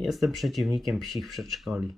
Jestem przeciwnikiem psich przedszkoli.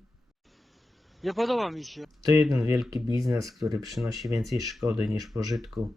Nie podoba mi się. To jeden wielki biznes, który przynosi więcej szkody niż pożytku.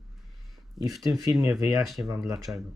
I w tym filmie wyjaśnię Wam dlaczego.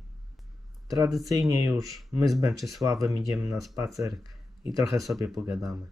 Tradycyjnie już my z Bęczysławem idziemy na spacer i trochę sobie pogadamy.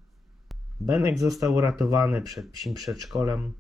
Benek został uratowany przed psim przedszkolem,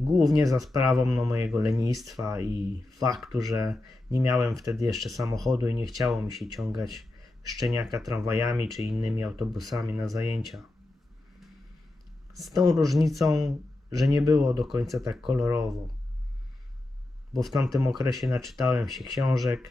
głównie za sprawą no, mojego lenistwa i faktu, że nie miałem wtedy jeszcze samochodu i nie chciało mi się ciągać szczeniaka tramwajami czy innymi autobusami na zajęcia. Z tą różnicą, że nie było do końca tak kolorowo, bo w tamtym okresie naczytałem się książek,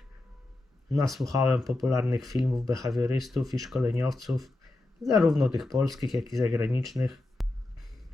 nasłuchałem popularnych filmów behawiorystów i szkoleniowców, zarówno tych polskich, jak i zagranicznych,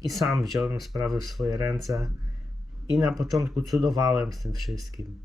i sam wziąłem sprawy w swoje ręce i na początku cudowałem z tym wszystkim.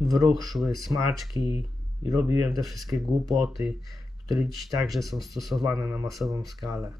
W ruch szły smaczki i robiłem te wszystkie głupoty, które dziś także są stosowane na masową skalę.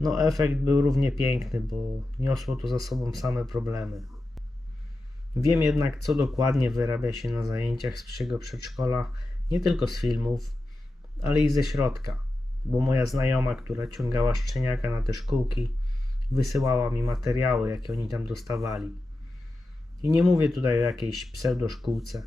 No, efekt był równie piękny, bo niosło to za sobą same problemy. Wiem jednak, co dokładnie wyrabia się na zajęciach z psiego przedszkola, nie tylko z filmów, ale i ze środka, bo moja znajoma, która ciągała szczeniaka na te szkółki, wysyłała mi materiały, jakie oni tam dostawali. I nie mówię tutaj o jakiejś pseudoszkółce,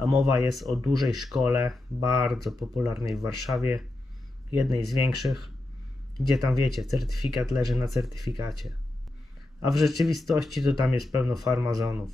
a mowa jest o dużej szkole, bardzo popularnej w Warszawie, jednej z większych, gdzie tam wiecie, certyfikat leży na certyfikacie. A w rzeczywistości to tam jest pełno farmazonów,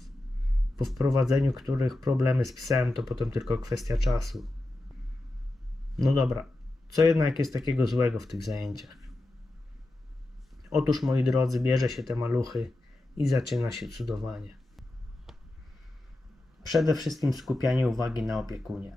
po wprowadzeniu których problemy z psem to potem tylko kwestia czasu. No dobra, co jednak jest takiego złego w tych zajęciach? Otóż, moi drodzy, bierze się te maluchy i zaczyna się cudowanie. Przede wszystkim skupianie uwagi na opiekunie.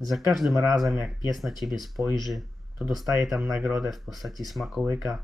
Za każdym razem, jak pies na ciebie spojrzy, to dostaje tam nagrodę w postaci smakołyka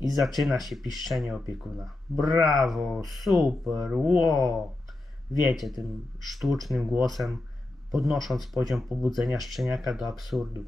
i zaczyna się piszczenie opiekuna. Brawo, super, ło! Wiecie, tym sztucznym głosem, podnosząc poziom pobudzenia szczeniaka do absurdu.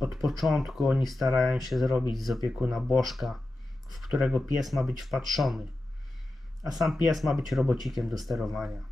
Od początku oni starają się zrobić z opiekuna bożka, w którego pies ma być wpatrzony, a sam pies ma być robocikiem do sterowania.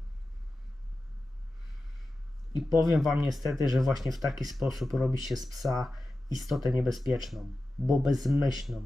I powiem Wam niestety, że właśnie w taki sposób robi się z psa istotę niebezpieczną, bo bezmyślną.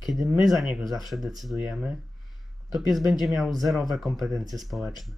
Kiedy my za niego zawsze decydujemy, to pies będzie miał zerowe kompetencje społeczne.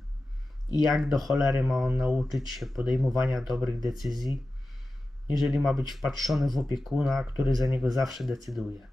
I jak do cholery ma on nauczyć się podejmowania dobrych decyzji, jeżeli ma być wpatrzony w opiekuna, który za niego zawsze decyduje?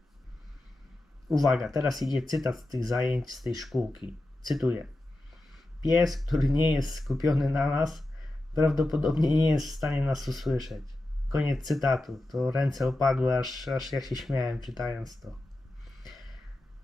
Uwaga, teraz idzie cytat z tych zajęć z tej szkółki. Cytuję. Pies, który nie jest skupiony na nas, prawdopodobnie nie jest w stanie nas usłyszeć. Koniec cytatu. To ręce opadły, aż, aż ja się śmiałem czytając to.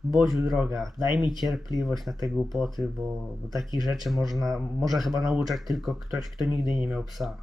Boziu droga, daj mi cierpliwość na te głupoty, bo, bo takich rzeczy można, może chyba nauczać tylko ktoś, kto nigdy nie miał psa.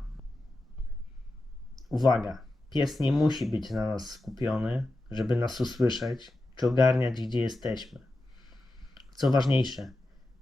Uwaga, pies nie musi być na nas skupiony, żeby nas usłyszeć, czy ogarniać, gdzie jesteśmy. Co ważniejsze,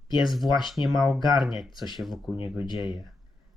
pies właśnie ma ogarniać, co się wokół niego dzieje,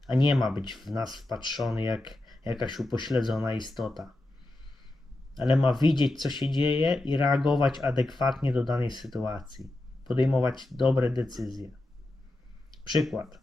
a nie ma być w nas wpatrzony jak jakaś upośledzona istota. Ale ma widzieć, co się dzieje i reagować adekwatnie do danej sytuacji, podejmować dobre decyzje. Przykład.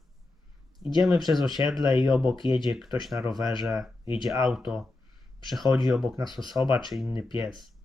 Idziemy przez osiedle i obok jedzie ktoś na rowerze, jedzie auto, przechodzi obok nas osoba czy inny pies.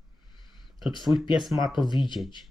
To twój pies ma to widzieć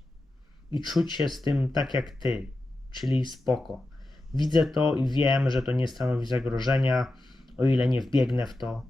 i czuć się z tym tak jak ty, czyli spoko. Widzę to i wiem, że to nie stanowi zagrożenia, o ile nie wbiegnę w to.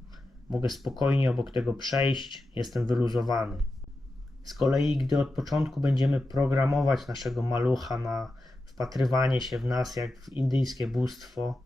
Mogę spokojnie obok tego przejść, jestem wyluzowany. Z kolei, gdy od początku będziemy programować naszego malucha na wpatrywanie się w nas jak w indyjskie bóstwo,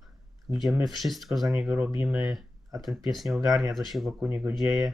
gdzie my wszystko za niego robimy, a ten pies nie ogarnia, co się wokół niego dzieje,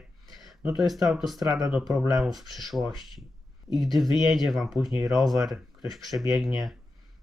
no to jest to autostrada do problemów w przyszłości. I gdy wyjedzie wam później rower, ktoś przebiegnie,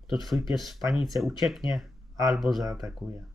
to twój pies w panice ucieknie albo zaatakuje.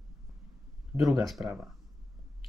Druga sprawa.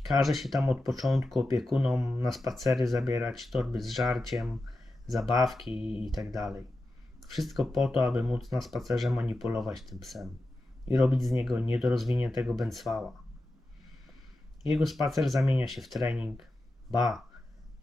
Każe się tam od początku opiekunom na spacery zabierać torby z żarciem, zabawki itd. Wszystko po to, aby móc na spacerze manipulować tym psem i robić z niego niedorozwiniętego bęcwała. Jego spacer zamienia się w trening. Ba,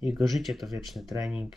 jego życie to wieczny trening,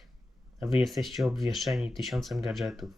a wy jesteście obwieszeni tysiącem gadżetów.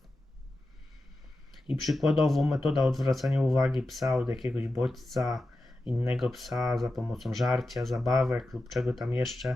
I przykładowo metoda odwracania uwagi psa od jakiegoś bodźca innego psa za pomocą żarcia, zabawek lub czego tam jeszcze,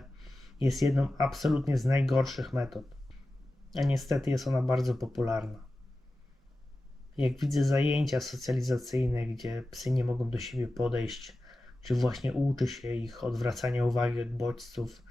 jest jedną absolutnie z najgorszych metod. A niestety jest ona bardzo popularna. Jak widzę zajęcia socjalizacyjne, gdzie psy nie mogą do siebie podejść, czy właśnie uczy się ich odwracania uwagi od bodźców,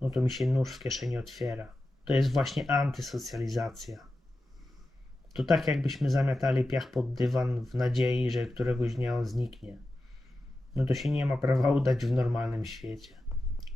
no to mi się nóż w kieszeni otwiera. To jest właśnie antysocjalizacja. To tak jakbyśmy zamiatali piach pod dywan w nadziei, że któregoś dnia on zniknie. No to się nie ma prawa udać w normalnym świecie.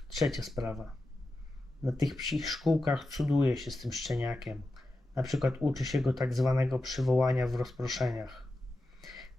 Trzecia sprawa. Na tych psich szkółkach cuduje się z tym szczeniakiem. Na przykład uczy się go tak zwanego przywołania w rozproszeniach.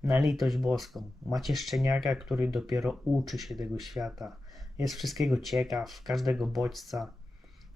Na litość boską, macie szczeniaka, który dopiero uczy się tego świata. Jest wszystkiego ciekaw, każdego bodźca.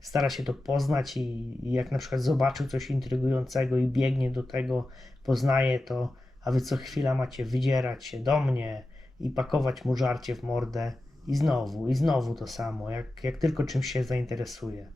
Stara się to poznać i, i jak na przykład zobaczył coś intrygującego i biegnie do tego, poznaje to, a wy co chwila macie wydzierać się do mnie i pakować mu żarcie w mordę i znowu, i znowu to samo, jak, jak tylko czymś się zainteresuje.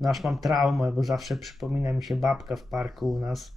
No aż mam traumę, bo zawsze przypomina mi się babka w parku u nas,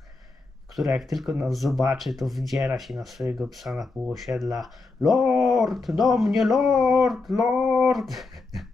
która jak tylko nas zobaczy, to wydziera się na swojego psa na pół osiedla. Lord, do mnie, lord, lord!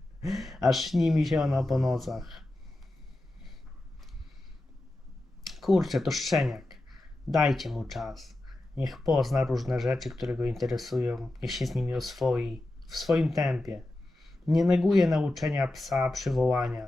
Aż śni mi się ona po nocach. Kurczę, to szczeniak. Dajcie mu czas. Niech pozna różne rzeczy, które go interesują. Niech się z nimi oswoi. W swoim tempie. Nie neguję nauczenia psa przywołania.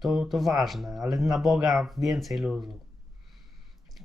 To, to ważne, ale na Boga więcej luzu.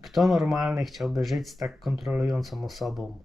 Kto normalny chciałby żyć z tak kontrolującą osobą?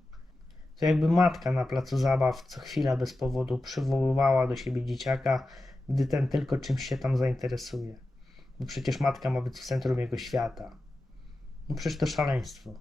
To jakby matka na placu zabaw co chwila bez powodu przywoływała do siebie dzieciaka, gdy ten tylko czymś się tam zainteresuje. Bo przecież matka ma być w centrum jego świata. No przecież to szaleństwo.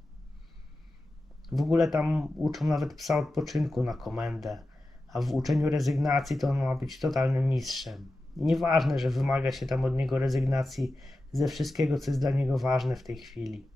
W ogóle tam uczą nawet psa odpoczynku na komendę, a w uczeniu rezygnacji to on ma być totalnym mistrzem. Nieważne, że wymaga się tam od niego rezygnacji ze wszystkiego, co jest dla niego ważne w tej chwili.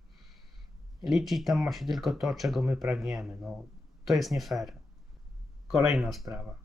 Liczyć tam ma się tylko to, czego my pragniemy. No, to jest nie fair. Kolejna sprawa.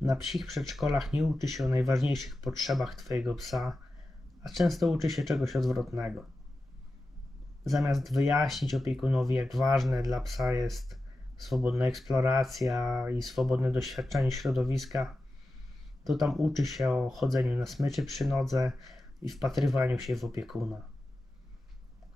Na psich przedszkolach nie uczy się o najważniejszych potrzebach Twojego psa, a często uczy się czegoś odwrotnego. Zamiast wyjaśnić opiekunowi, jak ważne dla psa jest swobodna eksploracja i swobodne doświadczenie środowiska, to tam uczy się o chodzeniu na smyczy przy nodze i wpatrywaniu się w opiekuna.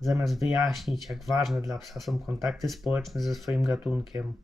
Zamiast wyjaśnić, jak ważne dla psa są kontakty społeczne ze swoim gatunkiem,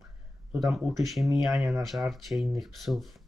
to tam uczy się mijania na żarcie innych psów.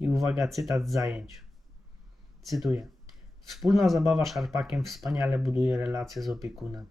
I uwaga, cytat z zajęć. Cytuję. Wspólna zabawa szarpakiem wspaniale buduje relacje z opiekunem.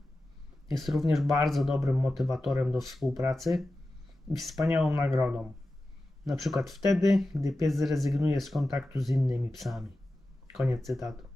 Jest również bardzo dobrym motywatorem do współpracy i wspaniałą nagrodą. Na przykład wtedy, gdy pies zrezygnuje z kontaktu z innymi psami. Koniec cytatu.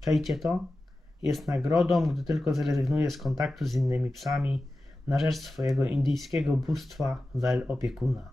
Czajcie to? Jest nagrodą, gdy tylko zrezygnuje z kontaktu z innymi psami na rzecz swojego indyjskiego bóstwa wel opiekuna.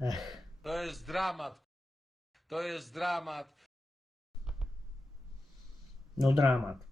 Ech, To jest dramat. To jest dramat. no dramat.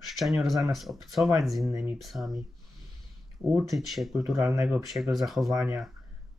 Szczenior zamiast obcować z innymi psami, uczyć się kulturalnego psiego zachowania,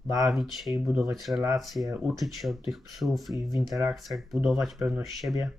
bawić się i budować relacje, uczyć się od tych psów i w interakcjach budować pewność siebie,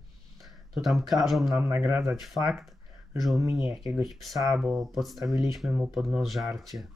to tam każą nam nagradzać fakt, że ominie jakiegoś psa, bo podstawiliśmy mu pod nos żarcie.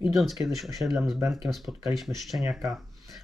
Idąc kiedyś osiedlem z Benkiem spotkaliśmy szczeniaka,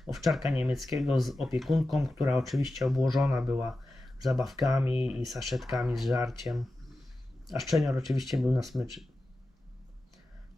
owczarka niemieckiego z opiekunką, która oczywiście obłożona była zabawkami i saszetkami z żarciem, a szczenior oczywiście był na smyczy.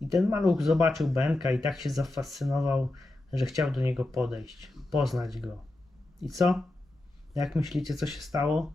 I ten maluch zobaczył Benka i tak się zafascynował, że chciał do niego podejść, poznać go. I co? Jak myślicie, co się stało?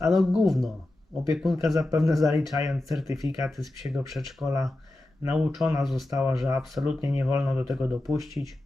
Ano gówno. Opiekunka zapewne zaliczając certyfikaty z psiego przedszkola, nauczona została, że absolutnie nie wolno do tego dopuścić,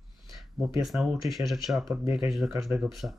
bo pies nauczy się, że trzeba podbiegać do każdego psa.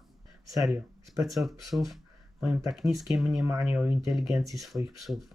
Serio, specy od psów mają tak niskie mniemanie o inteligencji swoich psów.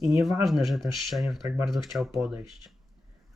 I nieważne, że ten szczenior tak bardzo chciał podejść.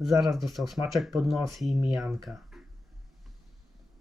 Zaraz dostał smaczek pod nos i mijanka.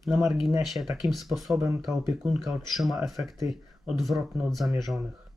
Na marginesie takim sposobem ta opiekunka otrzyma efekty odwrotne od zamierzonych.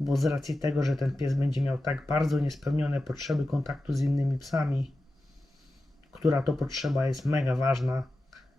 Bo z racji tego, że ten pies będzie miał tak bardzo niespełnione potrzeby kontaktu z innymi psami, która to potrzeba jest mega ważna,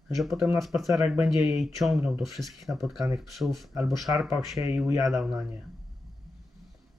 że potem na spacerach będzie jej ciągnął do wszystkich napotkanych psów albo szarpał się i ujadał na nie.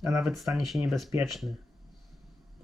A nawet stanie się niebezpieczny,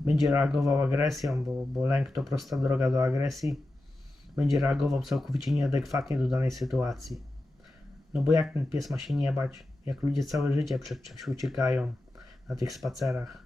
Będzie reagował agresją, bo, bo lęk to prosta droga do agresji. Będzie reagował całkowicie nieadekwatnie do danej sytuacji. No bo jak ten pies ma się nie bać, jak ludzie całe życie przed czymś uciekają na tych spacerach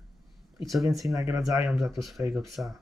i co więcej nagradzają za to swojego psa.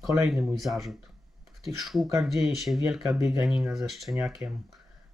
Kolejny mój zarzut. W tych szkółkach dzieje się wielka bieganina ze szczeniakiem,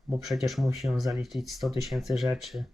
bo przecież musi on zaliczyć 100 tysięcy rzeczy,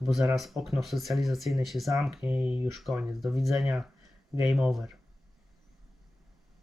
bo zaraz okno socjalizacyjne się zamknie i już koniec. Do widzenia, game over.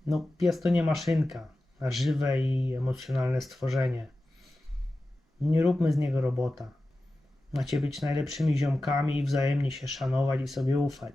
No, pies to nie maszynka, a żywe i emocjonalne stworzenie. Nie róbmy z niego robota. Macie być najlepszymi ziomkami i wzajemnie się szanować i sobie ufać.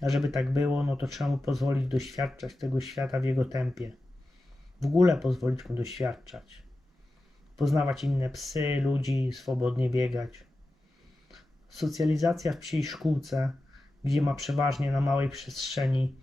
A żeby tak było, no to trzeba mu pozwolić doświadczać tego świata w jego tempie. W ogóle pozwolić mu doświadczać. Poznawać inne psy, ludzi, swobodnie biegać. Socjalizacja w psiej szkółce, gdzie ma przeważnie na małej przestrzeni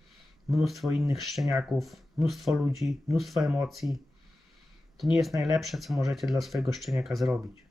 mnóstwo innych szczeniaków, mnóstwo ludzi, mnóstwo emocji, to nie jest najlepsze, co możecie dla swojego szczeniaka zrobić.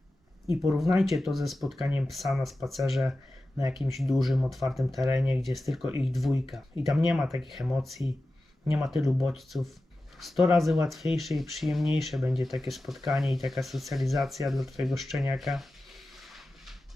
I porównajcie to ze spotkaniem psa na spacerze na jakimś dużym, otwartym terenie, gdzie jest tylko ich dwójka. I tam nie ma takich emocji, nie ma tylu bodźców. Sto razy łatwiejsze i przyjemniejsze będzie takie spotkanie i taka socjalizacja dla Twojego szczeniaka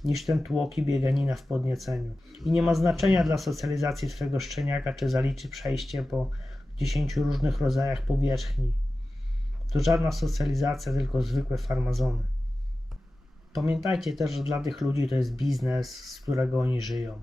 niż ten tłok i bieganina w podnieceniu. I nie ma znaczenia dla socjalizacji Twojego szczeniaka, czy zaliczy przejście po 10 różnych rodzajach powierzchni. To żadna socjalizacja, tylko zwykłe farmazony. Pamiętajcie też, że dla tych ludzi to jest biznes, z którego oni żyją.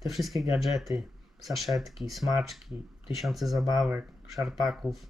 Te wszystkie gadżety, saszetki, smaczki, tysiące zabawek, szarpaków,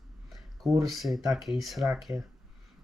kursy takie i srakie,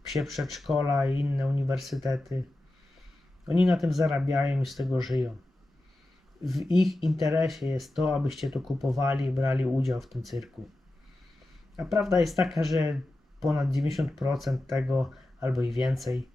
psie przedszkola i inne uniwersytety. Oni na tym zarabiają i z tego żyją. W ich interesie jest to, abyście to kupowali i brali udział w tym cyrku. A prawda jest taka, że ponad 90% tego albo i więcej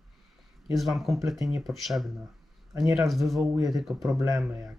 jest Wam kompletnie niepotrzebna, a nieraz wywołuje tylko problemy, jak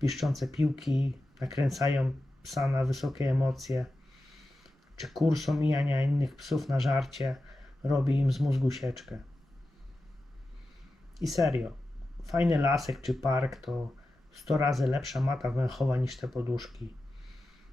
piszczące piłki nakręcają psa na wysokie emocje, czy kurs omijania innych psów na żarcie robi im z mózgu sieczkę. I serio, fajny lasek czy park to 100 razy lepsza mata węchowa niż te poduszki,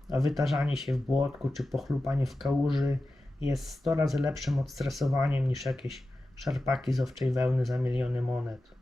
a wytarzanie się w błotku czy pochlupanie w kałuży jest 100 razy lepszym odstresowaniem niż jakieś szarpaki z owczej wełny za miliony monet.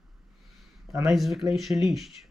A najzwyklejszy liść,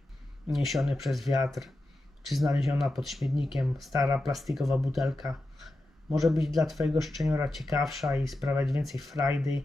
niesiony przez wiatr, czy znaleziona pod śmietnikiem stara plastikowa butelka, może być dla Twojego szczeniora ciekawsza i sprawiać więcej frajdy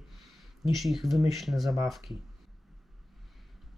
niż ich wymyślne zabawki.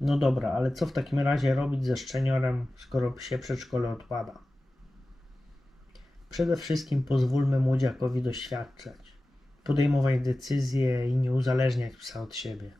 No dobra, ale co w takim razie robić ze szczeniorem, skoro się przedszkole odpada? Przede wszystkim pozwólmy młodziakowi doświadczać podejmować decyzje i nie uzależniać psa od siebie.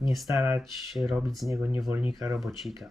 Nie starać się robić z niego niewolnika robocika.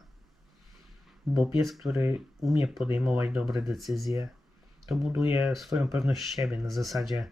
Bo pies, który umie podejmować dobre decyzje, to buduje swoją pewność siebie na zasadzie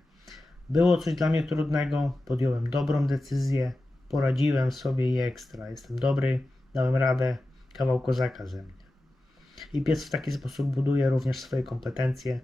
było coś dla mnie trudnego, podjąłem dobrą decyzję, poradziłem sobie i ekstra, jestem dobry, dałem radę, kawał kozaka ze. I pies w taki sposób buduje również swoje kompetencje,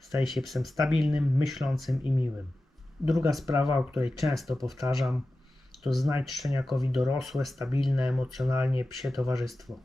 staje się psem stabilnym, myślącym i miłym. Druga sprawa, o której często powtarzam, to znajdź szczeniakowi dorosłe, stabilne, emocjonalnie psie towarzystwo.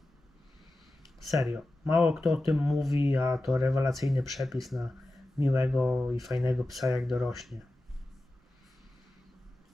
Serio, mało kto o tym mówi, a to rewelacyjny przepis na miłego i fajnego psa jak dorośnie.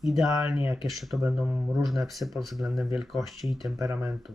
Idealnie, jak jeszcze to będą różne psy pod względem wielkości i temperamentu.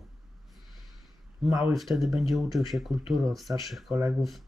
Mały wtedy będzie uczył się kultury od starszych kolegów,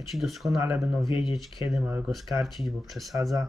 a ci doskonale będą wiedzieć, kiedy mają go skarcić, bo przesadza,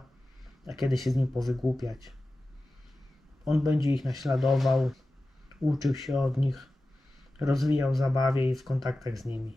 a kiedy się z nim powygłupiać. On będzie ich naśladował, uczył się od nich, rozwijał zabawie i w kontaktach z nimi.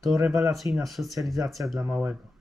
To rewelacyjna socjalizacja dla małego.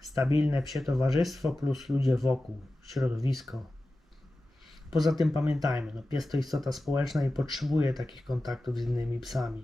Stabilne psie towarzystwo plus ludzie wokół, środowisko. Poza tym pamiętajmy, no pies to istota społeczna i potrzebuje takich kontaktów z innymi psami.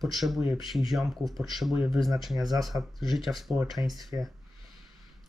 Potrzebuje psich ziomków, potrzebuje wyznaczenia zasad życia w społeczeństwie.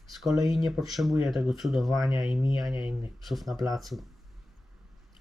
Z kolei nie potrzebuje tego cudowania i mijania innych psów na placu.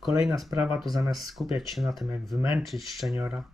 Kolejna sprawa to zamiast skupiać się na tym, jak wymęczyć szczeniora,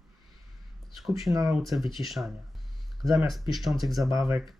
skup się na nauce wyciszania. Zamiast piszczących zabawek,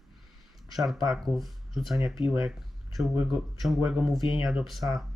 szarpaków, rzucania piłek, ciągłego, ciągłego mówienia do psa,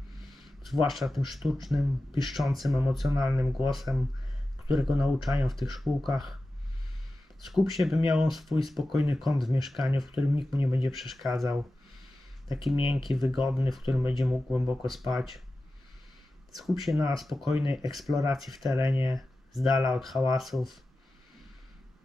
zwłaszcza tym sztucznym, piszczącym, emocjonalnym głosem, którego nauczają w tych szkółkach. Skup się, by miał on swój spokojny kąt w mieszkaniu, w którym nikt mu nie będzie przeszkadzał. Taki miękki, wygodny, w którym będzie mógł głęboko spać. Skup się na spokojnej eksploracji w terenie, z dala od hałasów.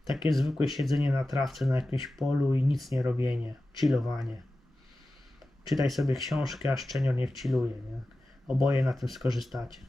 Takie zwykłe siedzenie na trawce na jakimś polu i nic nie robienie, chillowanie. Czytaj sobie książkę, a szczenior niech chilluje, nie? Oboje na tym skorzystacie.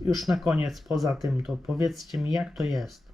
Już na koniec, poza tym, to powiedzcie mi, jak to jest,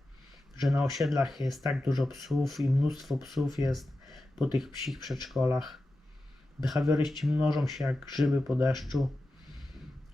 że na osiedlach jest tak dużo psów i mnóstwo psów jest po tych psich przedszkolach. Behawioryści mnożą się jak grzyby po deszczu,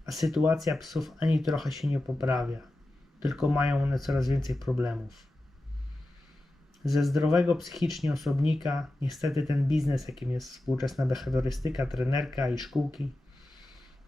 a sytuacja psów ani trochę się nie poprawia, tylko mają one coraz więcej problemów. Ze zdrowego psychicznie osobnika, niestety ten biznes, jakim jest współczesna behawiorystyka, trenerka i szkółki,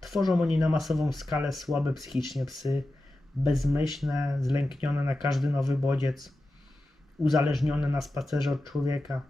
tworzą oni na masową skalę słabe psychicznie psy, bezmyślne, zlęknione na każdy nowy bodziec, uzależnione na spacerze od człowieka,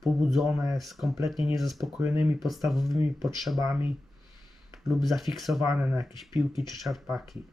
pobudzone z kompletnie niezaspokojonymi podstawowymi potrzebami lub zafiksowane na jakieś piłki czy szarpaki.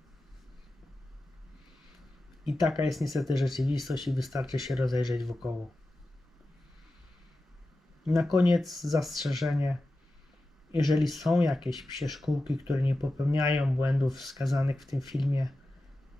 I taka jest niestety rzeczywistość i wystarczy się rozejrzeć wokoło. Na koniec zastrzeżenie. Jeżeli są jakieś psie szkółki, które nie popełniają błędów wskazanych w tym filmie,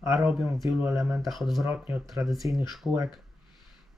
a robią w wielu elementach odwrotnie od tradycyjnych szkółek,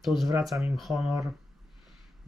to zwracam im honor.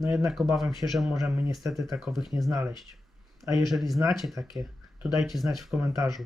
No jednak obawiam się, że możemy niestety takowych nie znaleźć. A jeżeli znacie takie, to dajcie znać w komentarzu.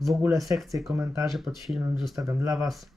W ogóle sekcję komentarzy pod filmem zostawiam dla Was.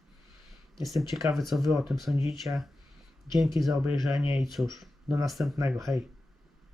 Jestem ciekawy, co Wy o tym sądzicie. Dzięki za obejrzenie i cóż, do następnego. Hej!